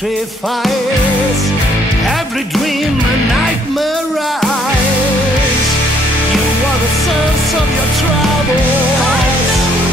sacrifice. Every dream a nightmare rise. You are the source of your trouble.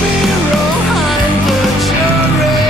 Mirror, I'm the jury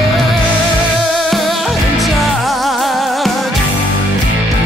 judge.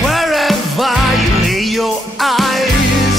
Wherever you lay your eyes,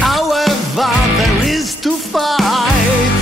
however there is to fight,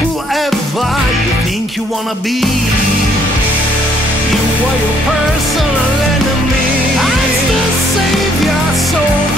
whoever you think you wanna be, you your personal enemy. I'm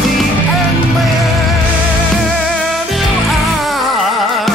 the end man you are,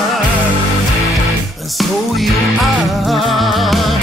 and so you are.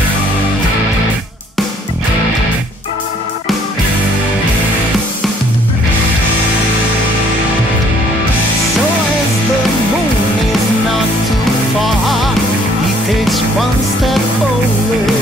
So as the moon is not too far, he takes one step forward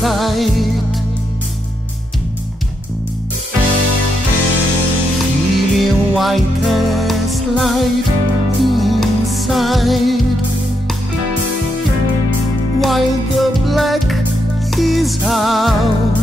Zeit. Feeling white as light inside, while the black is out.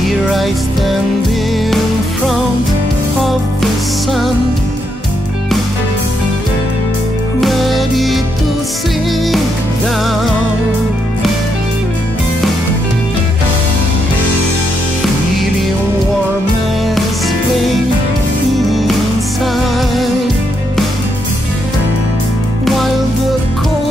Here I stand in front of the sun.